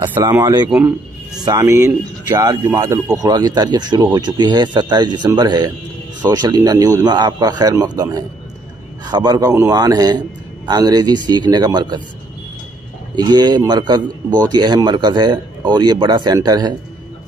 असलकुम सामीन चार उखरा की तारीख शुरू हो चुकी है, सत्ताईस दिसंबर है। सोशल इंडिया न्यूज़ में आपका खैर मकदम है। ख़बर का उनवान है, अंग्रेज़ी सीखने का मरकज़। ये मरकज़ बहुत ही अहम मरकज़ है और ये बड़ा सेंटर है।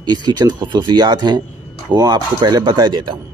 इसकी चंद खसूसियात हैं, वो आपको पहले बता देता हूँ।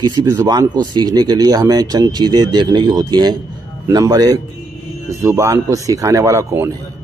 किसी भी ज़ुबान को सीखने के लिए हमें चंद चीज़ें देखने की होती हैं। नंबर एक, ज़ुबान को सिखाने वाला कौन है?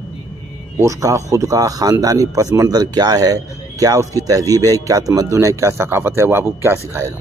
उसका खुद का ख़ानदानी पस मंज़र क्या है? क्या उसकी तहजीब है? क्या तमदन है? क्या सकाफ़त है? वो आपको क्या सिखाएगा?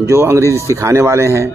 जो अंग्रेज़ी सिखाने वाले हैं,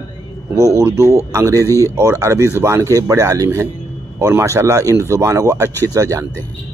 वो उर्दू, अंग्रेज़ी और अरबी ज़ुबान के बड़े आलिम हैं और माशाल्लाह इन ज़ुबानों को अच्छी तरह जानते हैं।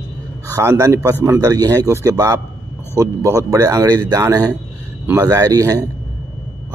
ख़ानदानी पस मंज़र ये है कि उसके बाप खुद बहुत बड़े अंग्रेज़ी दान हैं मज़ाहरी हैं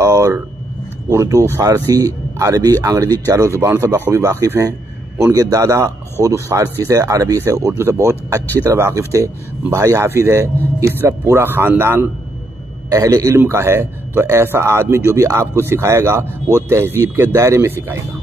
और उर्दू, फ़ारसी, अरबी, अंग्रेज़ी चारों ज़ुबानों से बखूबी वाकिफ़ हैं। उनके दादा खुद फारसी से, अरबी से, उर्दू से बहुत अच्छी तरह वाकिफ थे। भाई हाफिज है। इस तरह पूरा ख़ानदान अहले इल्म का है। तो ऐसा आदमी जो भी आपको सिखाएगा, वो तहजीब के दायरे में सिखाएगा,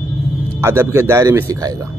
अदब के दायरे में सिखाएगा।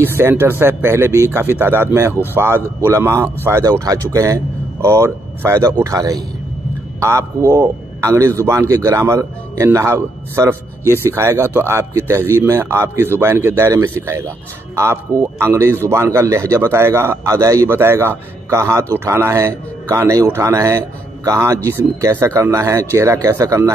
इस सेंटर से पहले भी काफ़ी तादाद में हुफाज, उलमा फ़ायदा उठा चुके हैं और फ़ायदा उठा रहे हैं। आपको अंग्रेज़ ज़ुबान के ग्रामर या नहाव सर्फ ये सिखाएगा तो आपकी तहजीब में, आपकी ज़ुबान के दायरे में सिखाएगा। आपको अंग्रेज़ ज़ुबान का लहजा बताएगा, अदायगी बताएगा, कहाँ हाथ उठाना है, कहाँ नहीं उठाना है, कहाँ जिसम कैसा करना है, चेहरा कैसा करना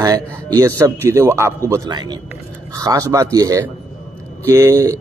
है, ये सब चीज़ें वो आपको बतलाएँगे। ख़ास बात यह है कि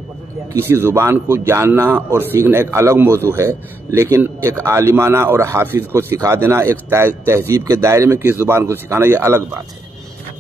किसी ज़ुबान को जानना और सीखना एक अलग मौजू है, लेकिन एक आलिमाना और हाफिज को सिखा देना, एक तहजीब के दायरे में किस ज़ुबान को सिखाना, ये अलग बात है।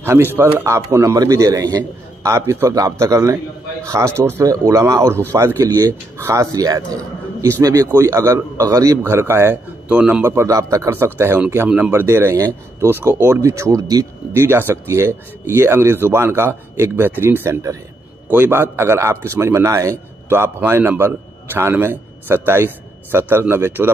हम इस पर आपको नंबर भी दे रहे हैं। आप इस पर रबता कर लें। ख़ास तौर से उलमा और हफाज के लिए ख़ास रियायत है। इसमें भी कोई अगर गरीब घर का है तो नंबर पर रबता कर सकता है। उनके हम नंबर दे रहे हैं तो उसको और भी छूट दी दी जा सकती है। ये अंग्रेज़ ज़ुबान का एक बेहतरीन सेंटर है। कोई बात अगर आपकी समझ में ना आए तो आप हमारे नंबर छियानवे सत्ताईस, सत्तर, नब्बे, चौदह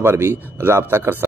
पर भी रबता कर सकते